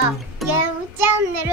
はゲームチャンネル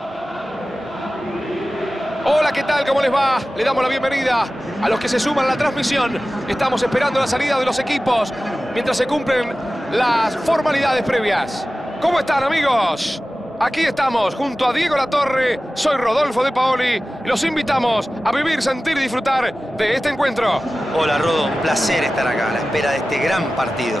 Hola, ¿qué tal? ¿Cómo les va? Le damos la bienvenida a los que se suman a la transmisión. Estamos esperando la salida de los equipos mientras se cumplen las formalidades previas. ¿Cómo están, amigos? Aquí estamos, junto a Diego Latorre, soy Rodolfo de Paoli los invitamos a vivir, sentir y disfrutar de este encuentro. Hola Rodo, un placer estar acá a la espera de este gran partido.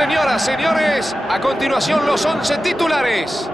Señoras, señores, a continuación los 11 titulares.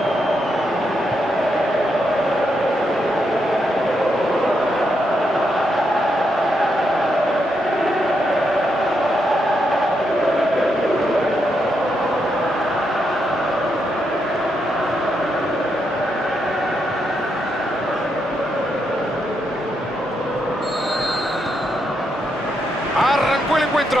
Arrancó el encuentro.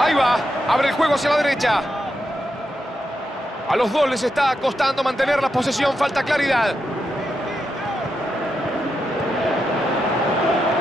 Ahí va. Abre el juego hacia la derecha. A los dos les está costando mantener la posesión. Falta claridad.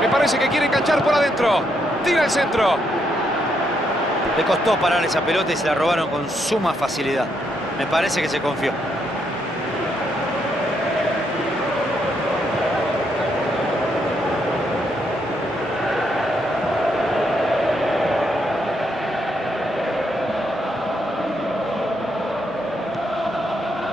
Me parece que quiere enganchar por adentro. Tira el centro. Le costó parar esa pelota y se la robaron con suma facilidad. Me parece que se confió.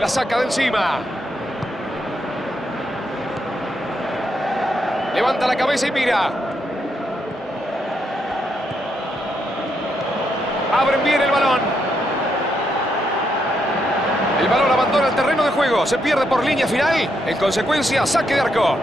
La saca de encima. Levanta la cabeza y mira. Abren bien el balón. El balón abandona el terreno de juego. Se pierde por línea final. En consecuencia, saque de arco.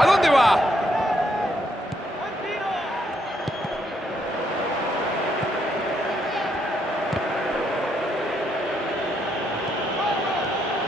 ¿A dónde va?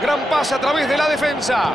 Gran pase a través de la defensa.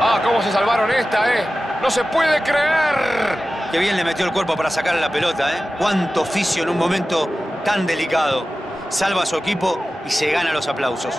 Ah, cómo se salvaron esta, ¿eh? No se puede creer. Qué bien le metió el cuerpo para sacarle la pelota, ¿eh? Cuánto oficio en un momento tan delicado. Salva a su equipo y se gana los aplausos.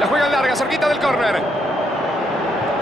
La juega larga, cerquita del córner.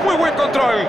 Muy buen control.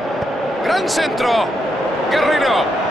Gran centro. Guerrero.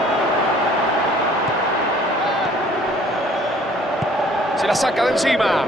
Se la saca de encima.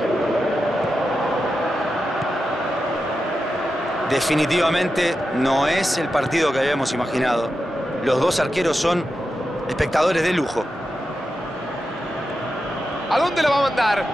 Definitivamente no es el partido que habíamos imaginado. Los dos arqueros son espectadores de lujo. ¿A dónde la va a mandar?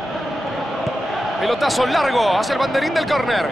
Pelotazo largo hacia el banderín del córner.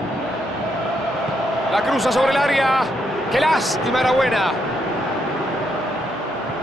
La cruza sobre el área. ¡Qué lástima! Era buena.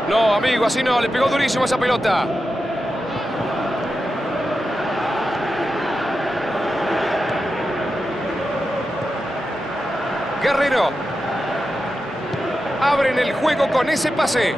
No, amigo, así no. Le pegó durísimo esa pelota. Guerrero. Abren el juego con ese pase.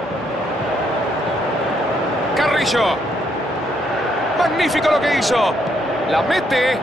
Carrillo. Magnífico lo que hizo. La mete.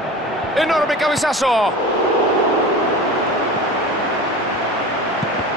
Enorme cabezazo.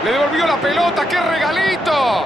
Le devolvió la pelota. ¡Qué regalito!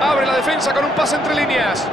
Abre la defensa con un pase entre líneas.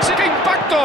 ¡Sí impacto!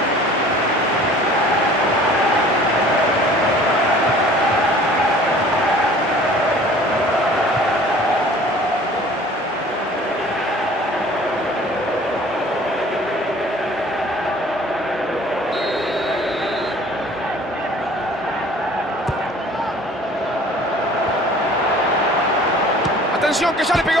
Atención que ya le pegó.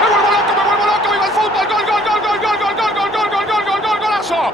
Me vuelvo loco, me vuelvo loco. Viva el fútbol. Gol, gol, gol, gol, gol, gol, gol, gol, gol, gol, gol, gol, gol, golazo.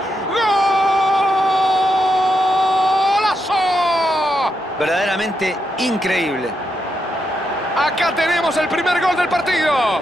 ¡Golazo! Verdaderamente increíble. Acá tenemos el primer gol del partido.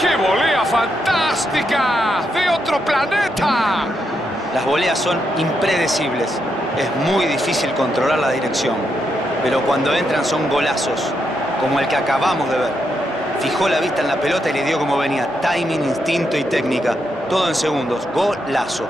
¡Qué volea fantástica! ¡De otro planeta! Las voleas son impredecibles. Es muy difícil controlar la dirección. Pero cuando entran son golazos, como el que acabamos de ver. Fijó la vista en la pelota y le dio como venía. Timing, instinto y técnica. Todo en segundos. Golazo.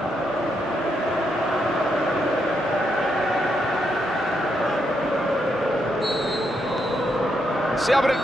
Se abre.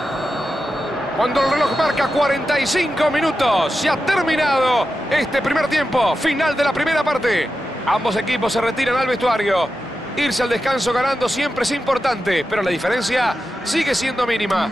Cuando el reloj marca 45 minutos, se ha terminado este primer tiempo, final de la primera parte. Ambos equipos se retiran al vestuario. Irse al descanso ganando siempre es importante, pero la diferencia sigue siendo mínima.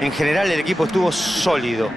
En general el equipo estuvo sólido.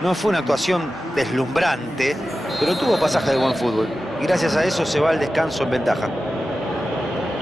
No fue una actuación deslumbrante, pero tuvo pasaje de buen fútbol. Y gracias a eso se va al descanso en ventaja.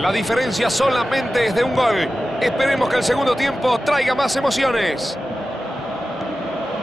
La diferencia solamente es de un gol. Esperemos que el segundo tiempo traiga más emociones.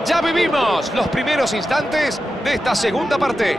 Ya vivimos los primeros instantes de esta segunda parte.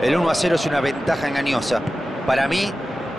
El 1 a 0 es una ventaja engañosa. Para mí,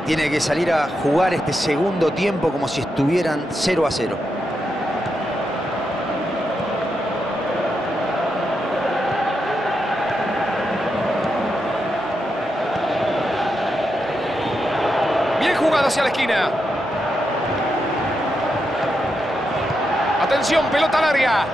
tiene que salir a jugar este segundo tiempo como si estuvieran 0 a 0. Bien jugada hacia la esquina. Atención, pelota al área.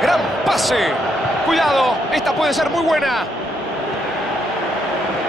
Gran pase. Cuidado, esta puede ser muy buena.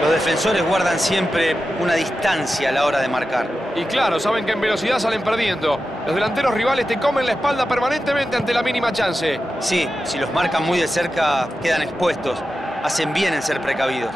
Los defensores guardan siempre una distancia a la hora de marcar. Y claro, saben que en velocidad salen perdiendo. Los delanteros rivales te comen la espalda permanentemente ante la mínima chance. Sí, si los marcan muy de cerca, quedan expuestos. Hacen bien en ser precavidos.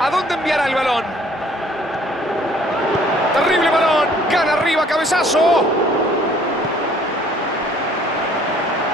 ¿A dónde enviará el balón? Terrible balón. Gana arriba, cabezazo.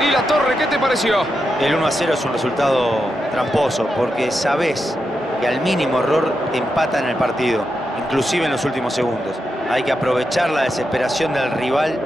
Y la torre, ¿qué te pareció? El 1 a 0 es un resultado tramposo porque sabes que al mínimo error empatan el partido, inclusive en los últimos segundos. Hay que aprovechar la desesperación del rival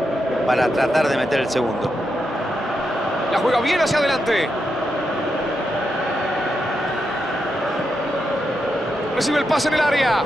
para tratar de meter el segundo. La juega bien hacia adelante. Recibe el pase en el área.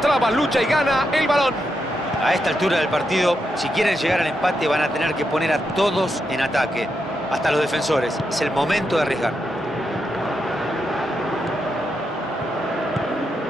Traba, lucha y gana el balón. A esta altura del partido, si quieren llegar al empate, van a tener que poner a todos en ataque, hasta los defensores. Es el momento de arriesgar.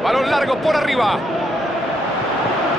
Balón largo por arriba.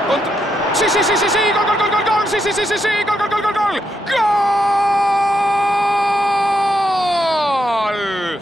Contra- Sí, sí, sí, sí, sí. Gol, gol, gol, gol, gol. Sí, sí, sí, sí, sí. Gol, gol, gol, gol, gol. ¡Gol!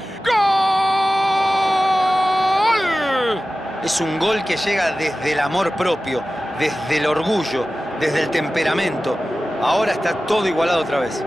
¡Gol! Es un gol que llega desde el amor propio, desde el orgullo, desde el temperamento. Ahora está todo igualado otra vez.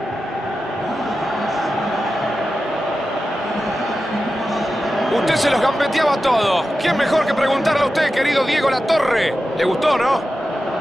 Usted se los gambeteaba todo. ¿Quién mejor que preguntarle a usted, querido Diego Latorre? ¿Le gustó, no?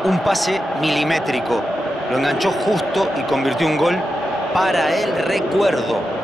Un pase milimétrico. Lo enganchó justo y convirtió un gol para el recuerdo.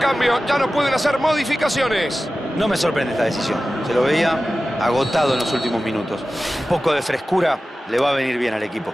Cambio. Ya no pueden hacer modificaciones. No me sorprende esta decisión. Se lo veía agotado en los últimos minutos. Un poco de frescura le va a venir bien al equipo.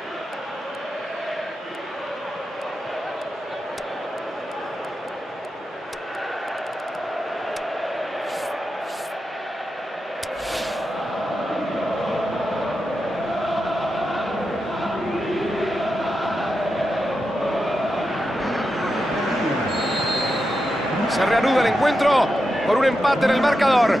Se reanuda el encuentro por un empate en el marcador.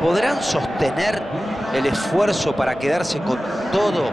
¿Podrán sostener el esfuerzo para quedarse con todo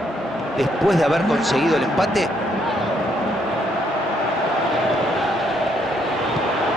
después de haber conseguido el empate?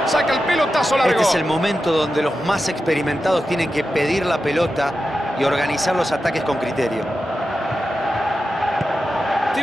Saca el pelotazo largo. Este es el momento donde los más experimentados tienen que pedir la pelota y organizar los ataques con criterio.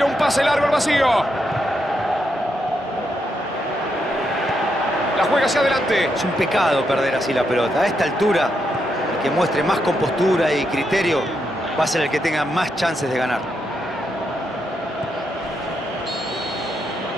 Un pase largo al vacío. La juega hacia adelante. Es un pecado perder así la pelota. A esta altura, el que muestre más compostura y criterio va a ser el que tenga más chances de ganar.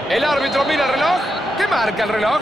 El árbitro mira el reloj. ¿Qué marca el reloj?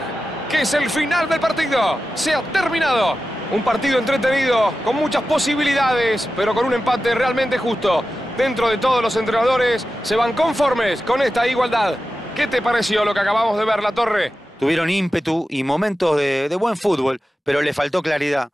Que es el final del partido. Se ha terminado. Un partido entretenido, con muchas posibilidades, pero con un empate realmente justo. Dentro de todos los entrenadores se van conformes con esta igualdad. ¿Qué te pareció lo que acabamos de ver, La Torre? Tuvieron ímpetu y momentos de, buen fútbol, pero le faltó claridad.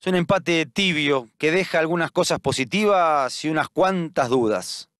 Es un empate tibio que deja algunas cosas positivas y unas cuantas dudas.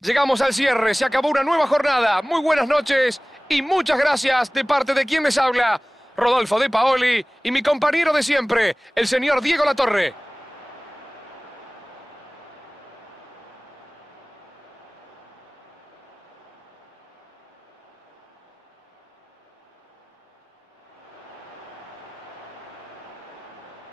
Llegamos al cierre, se acabó una nueva jornada. Muy buenas noches y muchas gracias de parte de quien les habla, Rodolfo de Paoli y mi compañero de siempre, el señor Diego Latorre.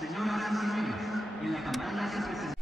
Y señores, en la campaña se presenta.